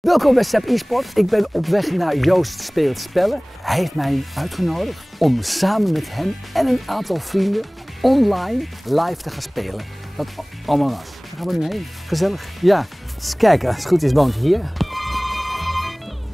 Welkom bij Step eSport. Ik ben op weg naar Joost Speelt Spellen. Hij heeft mij uitgenodigd om samen met hem en een aantal vrienden online live te gaan spelen. Dat allemaal was. Daar gaan we nu heen. Gezellig. Ja, eens kijken. Als het goed is woont hij hier.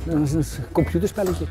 Dat is een computerspelletje.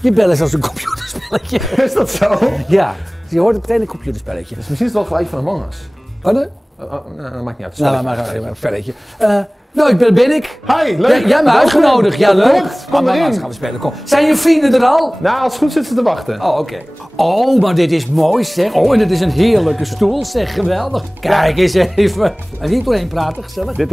Je bellen is als een computerspelletje. Is dat zo? Ja, dus je hoort het meteen een computerspelletje. Dus misschien is het wel gelijk van Among Us. Wat? Oh, nou, dat maakt niet uit. Nou, maar, maar een spelletje. Eh, nou, ik ben, ben ik. Hi, leuk. Ja, jij hebt me uitgenodigd. Ja, leuk. Klopt, kom maar, erin. gaan we spelen. Kom. Zijn je vrienden er al? Nou, als het goed zit ze te wachten. Oh, oké. Oh, maar dit is mooi zeg. Oh, en dit is een heerlijke stoel zeg. Geweldig. Kijk eens even. En niet doorheen praten, gezellig. Dit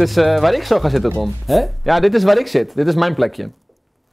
is eh, waar ik zo ga zitten, Tom. Hè? Ja, dit is waar ik zit. Dit is mijn plekje.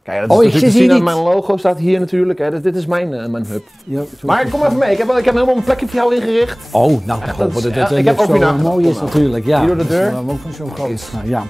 Kijk, dat is Oh, ik te zien aan niet. mijn logo staat hier natuurlijk. Hè. Dit, dit is mijn, eh, mijn hub. Ja, Maar kom even mee. Ik heb, ik heb helemaal een plekje voor jou ingericht. Oh, nou, ik dat is- dat het ja, eh, ik heb je zo nagedacht. mooi is natuurlijk. Ja. Hier door de Dat is, deur. eh, ook van zo groot. is. Nou, ja.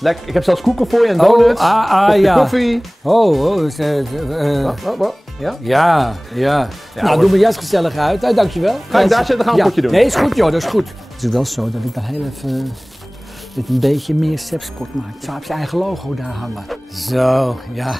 Lekker. Ik heb zelfs koeken voor je en Oh, donuts. ah, ah, ja. koffie. Oh, oh. dus, eh, eh, eh, Oh, oh, oh. Ja? Ja, ja. nou, doe me juist gezellig uit. Dankjewel. Ga ik Ja, daar zitten, gaan we ja. een potje doen. Nee, is goed joh, dat is goed. Het is wel zo dat ik dan heel even dit een beetje meer sepsport maak. Zo heb je eigen logo daar hangen. Zo, ja.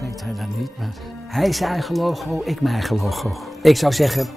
Denkt hij dan niet, maar... Hij zijn eigen logo, ik mijn eigen logo. Ik zou zeggen,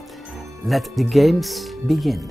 let the games begin.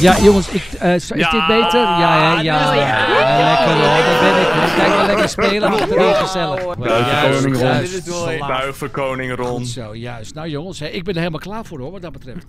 Ja, jongens, ik, eh, is dit beter? Ja, ja. Ja, lekker hoor, daar ben ik. hoor. Kijk maar lekker spelen, achterin gezellig. Juist, koning juist, rond. Dit is wel een slaaf. buigen koning Goed rond. zo, juist. Nou jongens, hè, ik ben er helemaal klaar voor hoor, wat dat betreft.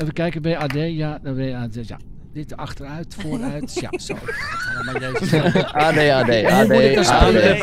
Even kijken, WAD, ja, ja. Dit achteruit, vooruit, ja, zo. Allemaal deze. AD, AD, AD, dan spelen?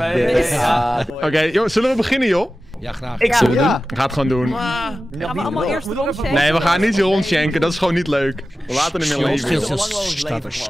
AD, Oké, joh, zullen we beginnen, joh? Ja, graag. Ik ga het gewoon doen. Gaan we allemaal eerst rondchecken? Nee, we gaan niet zo rondschenken, dat is gewoon niet leuk. We laten hem in leven. Er.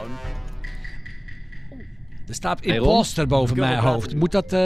Er staat imposter boven mijn hoofd. Moet dat... eh,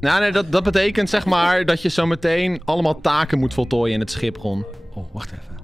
Nou, nee, dat, dat betekent zeg maar dat je zo meteen allemaal taken moet voltooien in het schip, Ron. Oh, wacht even.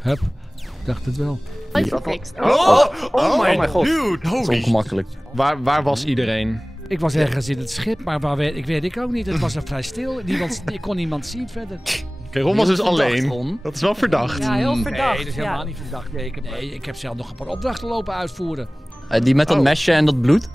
Hup. Ik dacht het wel. Gefixt. Oh, oh mijn god. Dude, Dat is holy ongemakkelijk. Waar, waar was iedereen? Ik was ergens in het schip, maar waar weet, ik weet ik ook niet. Het was er vrij stil. Niemand, ik kon niemand zien verder. Oké, Ron was dus verdacht, alleen. Ron. Dat is wel verdacht. Ja, heel Nee, verdacht. dat is helemaal niet verdacht. Nee, ik, heb, nee, ik heb zelf nog een paar opdrachten lopen uitvoeren. Eh, die met dat Oh. mesje en dat bloed.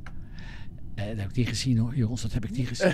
Eh, dat heb ik niet gezien hoor, jongens. Dat heb ik niet gezien.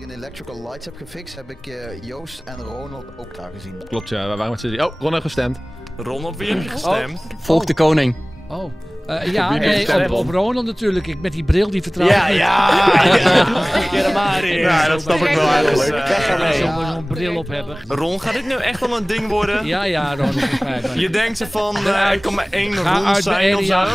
in Electrical Lights heb gefixt, heb ik eh, Joost en Ronald ook daar gezien. Klopt, ja. We waren met z'n. Oh, Ron heeft gestemd. Ron, op wie heb je gestemd? Volg de koning. Oh. Eh, ja, nee, op, op Ron? Ronald natuurlijk. Ik, met die bril, die vertrouwt Ja, ja! Aan in. Ja, dat snap ik wel eigenlijk. Weg ermee. Zo'n zo'n bril op hebben. Ron, gaat dit nu echt wel een ding worden? Ja, ja, ik het. Je denkt ze van, eh, er kan maar één Ga Ron uit zijn mijn, of ja, zo?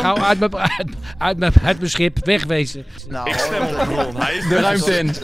gauw uit mijn, uit, uit mijn, uit mijn schip, wegwezen. Nou, Ik stem op Ron, hij is De ruimte in.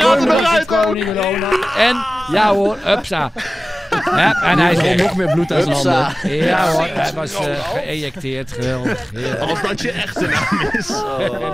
Ronald eruit, koning Ronald. En, ja hoor, upsa. Hup, en hij is nog meer bloed aan zijn handen. Ja hoor, hij was eh, geëjecteerd, geweldig. Als dat je echte naam is.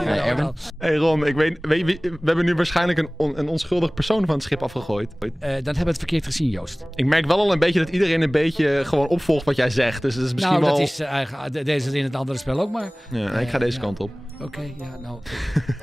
Nee, Erwin. Hey Ron, ik weet, we hebben nu waarschijnlijk een, on- een onschuldig persoon van het schip afgegooid. Eh, dan hebben we het verkeerd gezien, Joost. Ik merk wel al een beetje dat iedereen een beetje gewoon opvolgt wat jij zegt. Dus dat is misschien nou, wel... dat is eh, eigen, de- deze in het andere spel ook maar. Ja, ik ga deze Ja. kant op. Oké, ja, nou.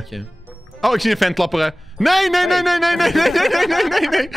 Oh, ik zie een vent klapperen. Nee, nee, nee, nee, nee, nee, nee, nee, nee, nee, nee.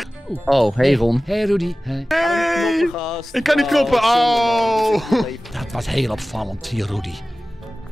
Oh, hey Ron. Hey Rudy. Hey. Nee. Ik kan niet kloppen. Oh. Dat was heel opvallend, hier Rudy.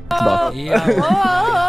Dag. Ja,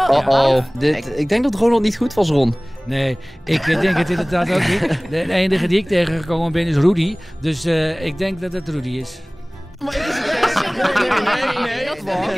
Oh oh. Dit, ik denk dat Ronald niet goed was, Ron. nee, ik eh, denk het inderdaad ook niet. De enige die ik tegengekomen ben is Rudy. Dus eh, ik denk dat het Rudy is.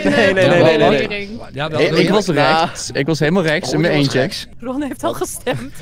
Nee, nee, nee, nee, nee. Ja, wel Ik, ik was rechts. Ik was helemaal rechts in mijn eentje. Ron heeft al gestemd.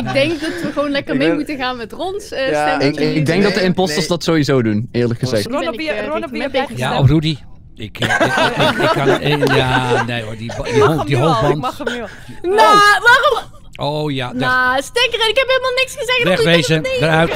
ik denk dat we gewoon lekker mee moeten gaan met Rons eh stemmen. Ik, ik denk dat de imposters dat sowieso doen, eerlijk gezegd. Ron, op heb jij Ja, op Rudy. Ik, eh, ik, ik, ik, ik kan... eh, Ja, nee hoor, die, die, die hoofdband. hem nu al. Nou, waarom? Oh ja, Nou, stekker ik heb helemaal niks gezegd. je wegwezen, eruit.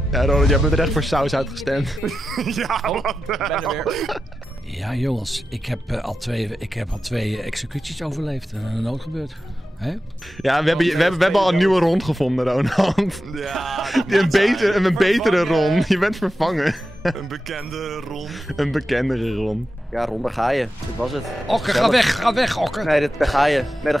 Ja, Ronald, jij bent er echt voor saus uitgestemd. Ja, wat de Ja, jongens, ik heb, eh, al, twee, ik heb al twee eh, executies overleefd. En een nood gebeurd. Hè? Ja, we hebben, we, hebben, we hebben al een nieuwe rond gevonden, Ronald. Ja, een, beter, een betere Ron. Je bent vervangen. Een bekende Ron. Een bekendere Ron. Ja, Ron, daar ga je. Dit was het. Okker, ga weg, ga weg, Okker. Nee, dit, daar ga je. Nee, daar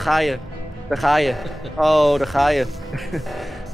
ga je. Daar ga je. Oh, daar ga je.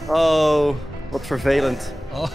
Oh, wat vervelend. Oh.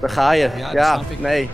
Daar ga je. Ja, Ja, dat snap ik. nee.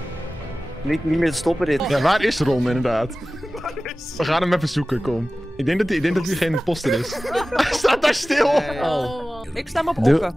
Niet, niet meer te stoppen dit. Ja, waar is Ron inderdaad? We gaan hem even zoeken, kom. Ik denk dat ik denk dat hij geen imposter is. Hij staat daar stil. Oh. Ik stem op De- Okke.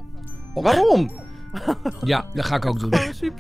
Waarom? Ja, dat ga ik ook doen.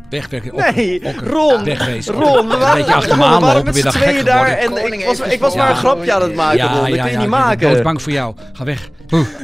Weg, weg. Nee, Ron. Wegwezen. Ron, we waren, beetje achter me aan lopen, met z'n tweeën daar en ik was, ik was maar een grapje aan het maken, Ja, Ron. Dat ja, kun je ja, niet ik ben maken. doodsbang voor jou. Ga weg.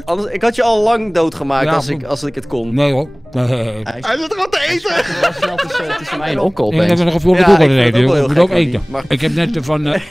Anders, ik had je al lang doodgemaakt Ja, als, ik, als ik het kon. Nee hoor. Hij zit gewoon te eten. tussen mij en Okkel. Ik heb er nog een voor Ja, de ik boek vind het eten. Ik moet ook gek van eten. die, maar- Ik heb net van... eh,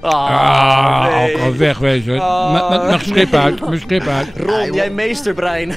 Ah, Ah, wegwezen. Ah. Met- Met mijn schip uit. Mijn schip uit. Ron, jij meesterbrein.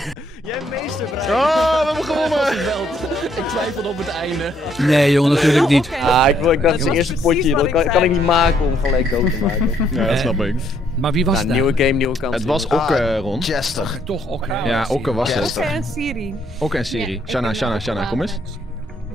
Jij meesterbrein. Oh, we hebben gewonnen. Ik twijfelde op het einde. Nee jongen, natuurlijk niet. Oké. Ah, ik, wil- ik dacht, het is was het eerste potje. Dat kan, kan ik niet maken om gelijk dood te maken. Ja, dat snap ik. Maar wie was nou, het nieuwe game, nieuwe kans. Het was Okke, Ron. Jester. Toch Okker. Ja, Okke was het. Okke en Siri. Okke en Siri. Shanna, Shanna, Shanna, kom eens.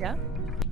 Ja?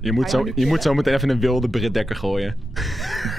Je moet, zo, je moet zo meteen even een wilde Brit Dekker gooien.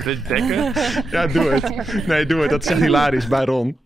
Dit dekken. Ja, doe het. Nee, doe het. Dat is echt hilarisch bij Ron.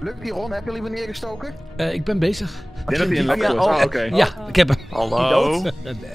Lukt die Ron? Heb je liever neergestoken? Eh, ik ben bezig. Ik denk dat hij een lekker was. oh, Ah, oké. Ja, ik heb hem. Hallo.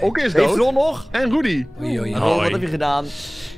Okke is Heeft dood. Ron nog? En Rudy. Oei, oei. Ron, wat heb je gedaan?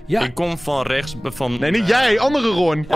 Ja, Ik kom van rechts, van... Nee, niet jij. Andere Ron.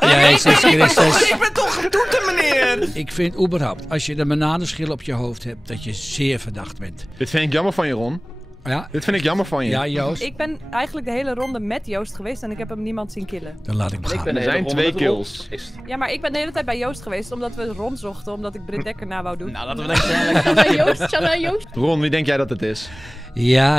Jezus Christus. Ik ben toch een toeter, meneer! Ik vind überhaupt, als je de bananenschil op je hoofd hebt, dat je zeer verdacht bent. Dit vind ik jammer van je, Ron. Ja, Dit vind ik jammer van je. ja Joost, Ik ben eigenlijk de hele ronde met Joost geweest en ik heb hem niemand zien killen. dan laat ik gaan. Er zijn twee kills. Ja, maar ik ben de hele tijd bij Joost geweest omdat we Ron zochten, omdat ik Britt Dekker na wou doen. Nou, laten we lekker Joost, Joost. Ron, wie denk jij dat het is? Ja,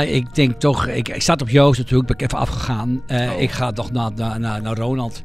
ik denk toch, ik, ik zat op Joost natuurlijk, ben ik even afgegaan. Eh, Ik ga toch naar, naar, naar, naar Ronald.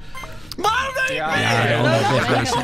Ja, Ronald wegwezen.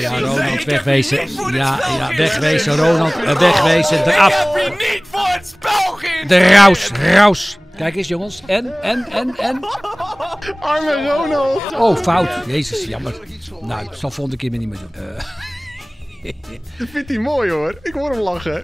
Ja, Ronald wegwezen. Ja, ja, wegwezen, Ronald. Wegwezen, eraf. Het spel ging! De raus, raus. Kijk eens jongens. En, en, en, en. Arme Ronald. Oh, fout. Jezus, jammer. Nou, ik zal volgende keer weer niet meer doen. Eh, Dat vindt hij mooi hoor. Ik hoor hem lachen.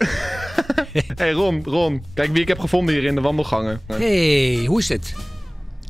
hey Ron, Ron. Kijk wie ik heb gevonden hier in de wandelgangen. hey, hoe is het?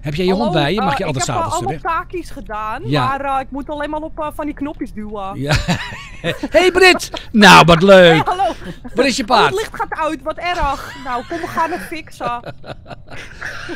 Heb jij je hond bij je? Mag eh, je altijd Ik heb uh, s'avonds allemaal weg? taakjes gedaan, Ja. maar eh, ik moet alleen maar op eh, van die knopjes duwen. Ja. hey Brit! Nou, wat leuk. Hey, hallo! Waar is je Oh, het paard? licht gaat uit, wat erg. Nou, kom, we gaan het fixen.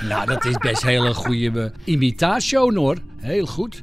Nou, dat is best heel een goede uh, imitatie hoor. Heel goed.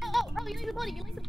Oh, oh, you like the body, you the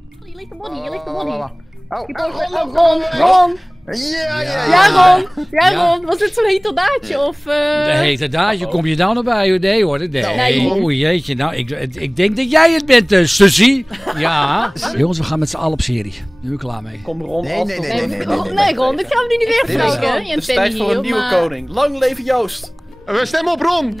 you like the body, you like the body. Oh, Oh, Ron, Ron, Ron. Ja, ja, Ja, Ron. Ja, Ja. Ron. Was dit zo'n heterdaadje of... eh De hete daadje, kom je daar nog bij? Nee hoor, nee. Nee. Oei, jeetje. Nou, ik, ik denk dat jij het bent, uh, Suzy. Ja. Jongens, we gaan met z'n allen op serie. Nu klaar mee. Kom Ron Nee, nee, nee, Nee, nee, nee, Ron, nee, nee, Ron, dit gaan we nu niet weer vragen. Je Het is tijd voor een nieuwe maar... koning. Lang leven Joost. We stemmen op Ron.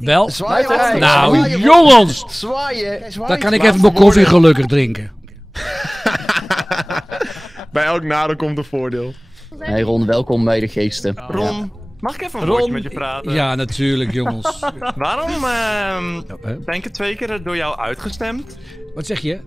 Wel? Zwaaien. Nou, Zwaaien, Ron. jongens. Zwaaien. Zwaaien. Dan kan ik even mijn koffie gelukkig drinken. Bij elk nadeel komt een voordeel. Hey Ron, welkom bij de geesten. Ron, mag ik even een Ron, woordje met je praten? Ja, natuurlijk, jongens. Waarom ehm, hè? ben ik er twee keer door jou uitgestemd? Wat zeg je?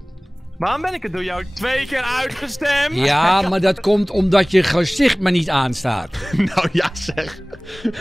Waarom ben ik er door jou twee keer uitgestemd? Ja, maar dat komt omdat je gezicht me niet aanstaat. Nou ja zeg.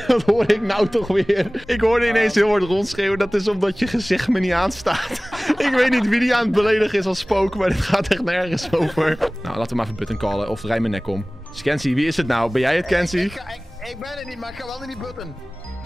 Wat hoor ik nou toch weer? Ik hoorde ineens heel hard rondschreeuwen. Dat is omdat je gezicht me niet aanstaat. ik weet niet wie die aan het beledigen is als spook. Maar het gaat echt nergens over. Nou, laten we maar even button callen. Of rij mijn nek om. Scancy, wie is het nou? Ben jij het, Kenzie? Ik, ga- ik, ik ben het niet, maar ik ga wel in die button.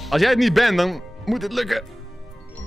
Als jij het niet bent, dan moet het lukken.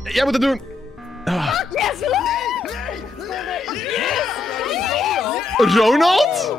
Jij moet het doen. Yes, Ronald?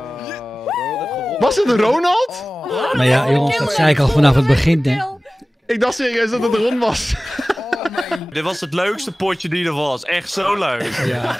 Was het Ronald? Maar ja, jongens, dat zei ik al vanaf het begin, hè. Ik dacht serieus dat het Ron was. Dit was het leukste potje die er was. Echt zo leuk. Ja.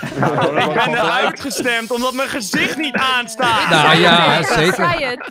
Ik ben er uitgestemd omdat mijn gezicht niet aanstaat. Nou ja, zeker.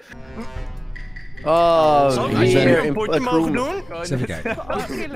Oh, Zal ik hier een potje mogen doen? Eens even kijken.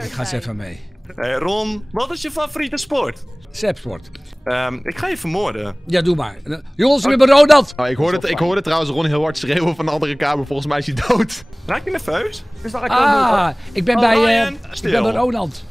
Ik ga eens even mee. Hey Ron, wat is je favoriete sport? Sepsport. Ehm, ik ga je vermoorden. Ja, doe maar. Jongens, we hebben Ronald. Oh, ik, hoorde het, ik hoorde trouwens Ron heel hard schreeuwen van de andere kamer. Volgens mij is hij dood. Raak je nerveus? Dus dan ga ik. Ah, ik ben Oh, bij, eh, Ryan, ik ben bij Ronald.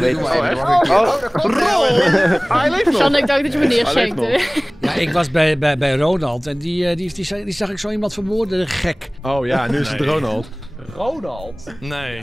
Weet het Oh, niet. echt? Oh, Rol! Hij leeft nog. Sjan, ik dacht dat je me neerschenkte. Ja, ik was bij, bij, bij Ronald en die, eh, die, die, die, die zag ik zo iemand vermoorden. Gek. Oh ja, nu is het. Ronald. Ronald? Nee.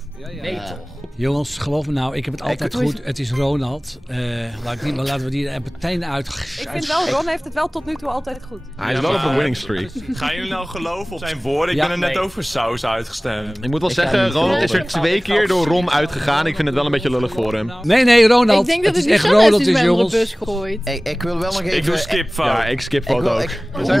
Nee toch? Jongens, geloof me nou, ik heb het altijd goed. Het is Ronald. Eh, laat ik niet, maar laten we die er meteen uit. Ik vind wel, Ron heeft het wel tot nu toe altijd goed. Hij is wel op een winning streak. Gaan jullie nou geloven op zijn woorden? Ik Ja, ben er net nee. over saus uitgestemd. Ik moet wel zeggen, niet Ronald is er twee keer door Rom uitgegaan. Ik vind het wel een beetje lullig voor hem. Nee, nee, Ronald. Ik denk dat het echt niet Ronald die is, jongens. bus gooit. Ik, ik wil wel nog even... Ik doe skip fout. Ja, ik skip Ik fout wil- ook. We zijn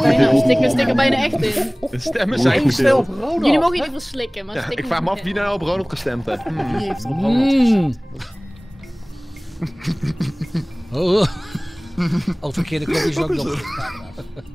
Oh, stikken bijna echt in. De stemmen zijn verdeeld. Jullie mogen ieder geval slikken, maar ik vraag me af wie nou op Ronald gestemd heeft. Op Ronald? Mm. Oh. Al verkeerde knopjes ook nog.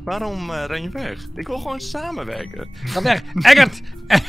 Waarom eh, ren je weg? Ik wil gewoon samenwerken. Ga weg. Eggert!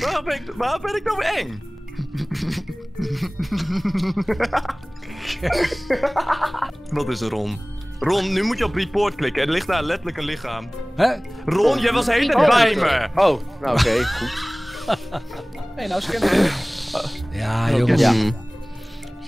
Waarom ben ik, waarom ben ik nou eng? Wat is er, Ron? Ron, nu moet je op report klikken. Er ligt daar letterlijk een lichaam. Hè? Ron, jij was de hele tijd bij me. oh nou oké, goed. Nee, nou scan ik. Ja, jongens. Ja.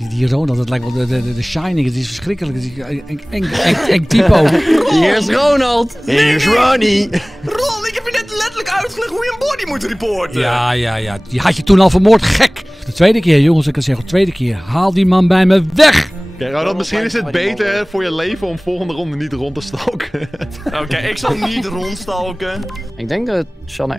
Die, Ronald, dat lijkt wel de, de, de, Shining. Het is verschrikkelijk. Het is eng, eng, eng, eng, eng typo. Hier is Ronald. Hier is Ronnie. Ron, ik heb je net letterlijk uitgelegd hoe je een body moet reporten. Ja, ja, ja. Die had je toen al vermoord. Gek. De tweede keer, jongens. Ik kan zeggen, de tweede keer. Haal die man bij me weg. Ronald, misschien is het beter voor je leven om volgende ronde niet rond te stalken. Oké, ik zal niet rondstalken. Ik denk dat Shanna,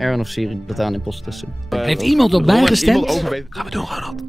Aaron of Siri dat aan imposter tussen. Heeft iemand op mij gestemd? Gaan we doen, Ronald.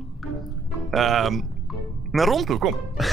Ehm naar Ron toe, kom.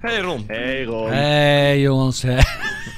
Hey Ron. Hey Ron. Hé, hey, jongens. Hè.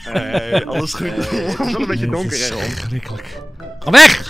Hey, alles goed? Het is wel een beetje donker, hè Ron? Verschrikkelijk. Ga weg.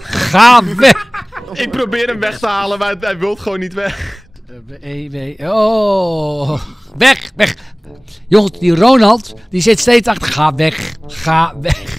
Ga weg. Ik probeer hem weg te halen, maar hij wil gewoon niet weg. E, Oh. Weg, weg. Jongens, die Ronald, die zit steeds achter. Ga weg. Ga weg.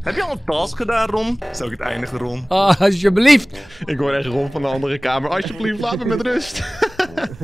Heb je al een task gedaan, Ron? Zou ik het eindigen, Ron? Oh, alsjeblieft. Ik hoor echt Ron van de andere kamer. Alsjeblieft, laat me met rust.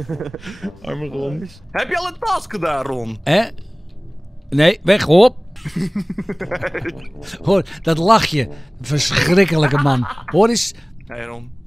Arme Ron. Heb je al een task gedaan, Ron? Hè? Nee, weg, hop. Hoor, dat lachje. Verschrikkelijke man. Hoor eens. Hey Ron.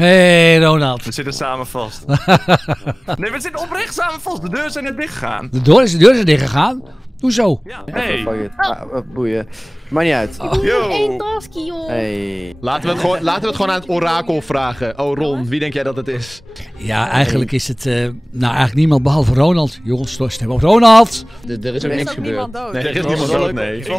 Hé, hey, Ronald. We zitten samen vast. nee, we zitten oprecht samen vast. De deuren zijn net dicht gegaan. De deur is, de deur is dicht gegaan. Hoezo? Ja. Hey. Hey. Ah, eh, boeien. Maar niet uit. Yo. Eén taskie, joh. Hey. Laten we, het gewoon, laten we het gewoon aan het orakel vragen. Oh Ron, wie denk jij dat het is? Ja, eigenlijk is het... eh, nou, eigenlijk niemand behalve Ronald. Jongens, stem op Ronald. Er, er is ook Er is niks ook gebeurd. niemand dood. Nee, er is niemand dood, nee. Het is wel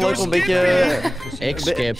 leuk om een beetje, Ik skip.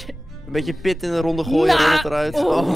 Een beetje pit in de ronde gooien, Nou, Ronald eruit. oh.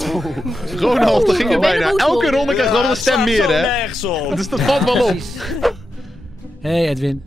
Ronald, daar ging je bijna. Elke ronde krijgt Ronald een stem meer, hè? Dus dat valt wel op. Hé, hey, Edwin.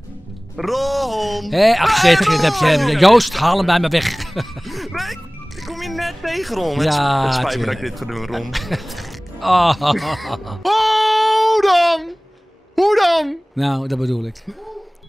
Ron. Hé, hey, ach, zit, dit heb je. Joost, haal hem bij me weg. Nee, ik kom je net tegen, Ron. Het Ja, het spijt me dat ik dit ga doen, Ron. Ah, Hoe dan? Hoe dan? nou, dat bedoel ik.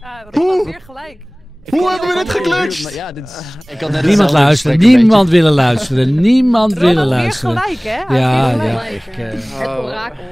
Ja, Ron had weer gelijk. Hoe hebben we dit geklucht? Ja, dit is... Ik had net Niemand luisteren. Niemand willen luisteren. Niemand willen weer luisteren. gelijk, hè? Hij Ja, ja. eh, Het orakel.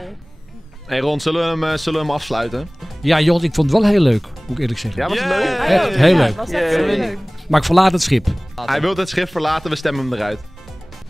Hey Ron, zullen we hem, eh, zullen we hem afsluiten? ja, Jont, ik vond het wel heel leuk. Moet ik eerlijk zeggen. Ja, was het Yeah. leuk? Echt heel leuk. was echt heel leuk. Maar ik verlaat het schip. Hij wil het schrift verlaten, we stemmen hem eruit.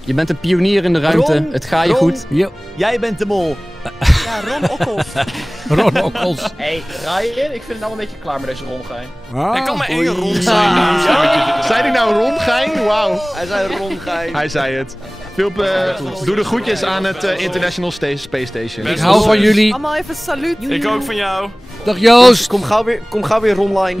Je bent een pionier in de ruimte. Ron, het gaat je Ron. goed. Jo, Jij bent de mol. Ja, Ron Okhoff. Ron Okkels. Hé, hey, Ryan, ik vind het nou een beetje klaar met deze rondgein. Ah. Ik kan maar één Ron zijn. je dit Zei hij nou Ron Gein? Wauw. Hij zei rondgein. Hij zei het. Veel ple- doe de groetjes aan het eh, International Space Station. Ik hou van jullie. Allemaal even saluut. Ik ook van jou. Dag Joost. Kom gauw weer, kom gauw weer online.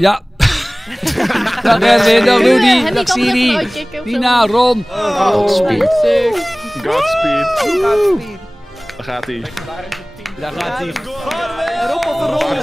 Ja. Dag Erwin, dag Rudy, dag er Siri. Nina, Ron. Godspeed. Godspeed. Godspeed. Daar gaat hij. Daar gaat hij. Rob op de ronde.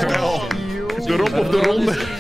De romp op de ronde.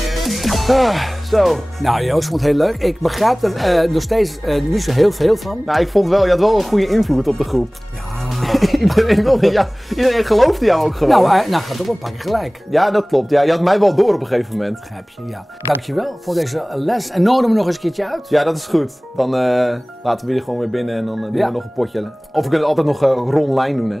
Zo. Nou Joost, vond het heel leuk. Ik begrijp er eh, nog steeds eh, niet zo heel veel van. Nou, ik vond wel, je had wel een goede invloed op de groep. Ja. iedereen, wilde, iedereen geloofde jou ook gewoon. Nou, nou gaat ook wel een paar keer gelijk. ja, dat klopt. Ja, je had mij wel door op een gegeven moment. Begrijp je, ja. Dankjewel voor deze les. En nodig me nog eens een keertje uit. Ja, dat is goed. Dan eh, laten we je gewoon weer binnen en dan eh, doen Ja. we nog een potje. Of we kunnen altijd nog uh, Ron Lijn doen, hè?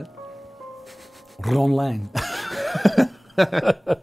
Ron Lijn.